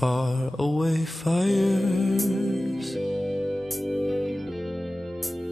far away fires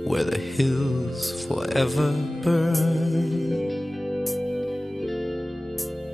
where the hills forever burn.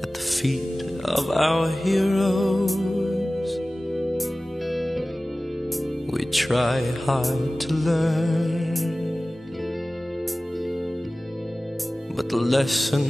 At the feet of our heroes we try hard to learn. But the lesson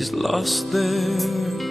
is lost there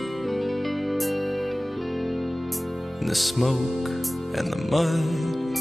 in the smoke and the mud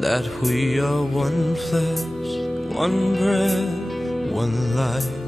that we are one flesh, one breath, one life,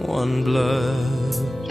one blood.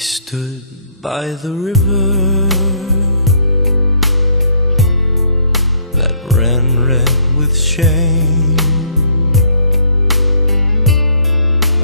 Stood by the river that ran red with shame.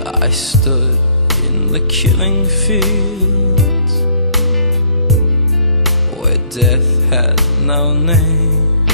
I stood in the killing fields where death had no name.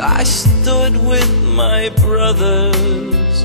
I stood with my brothers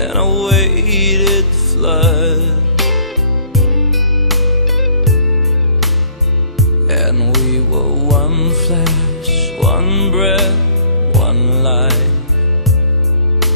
and a weighted flood. And we were one flesh, one breath, one life,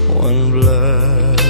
one blood.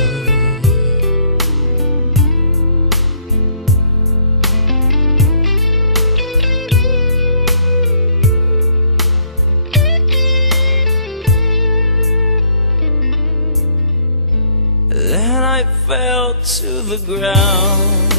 I fell to the ground,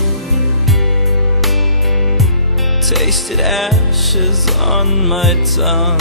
tasted ashes on my tongue,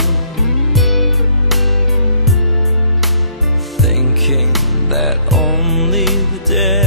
thinking that only the dead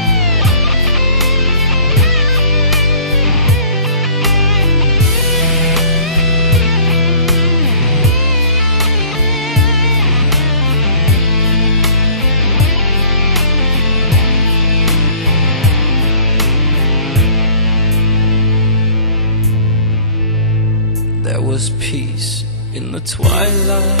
was peace in the twilight,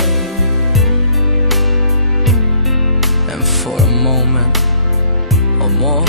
and for a moment or more,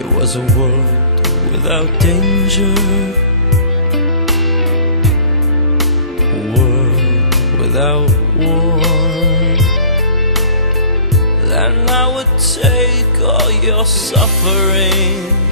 it was a world without danger, a world without war. Then I would take all your suffering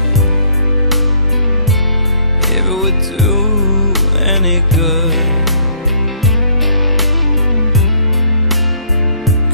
if it would do any good.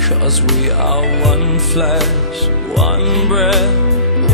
Cause we are one flesh, one breath,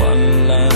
one life,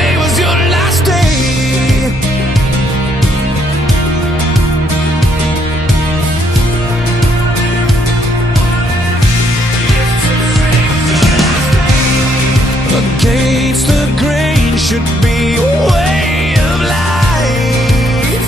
should be a way of life.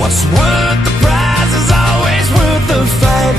What's worth the prize is always worth the fight.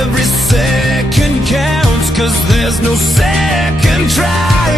Every second counts, cause there's no second try.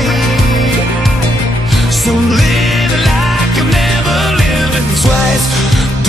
So live like you've never lived twice.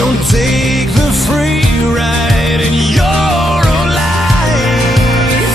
Don't take the free ride in your own life.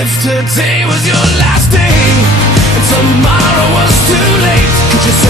If today was your last day tomorrow was too late, could you say?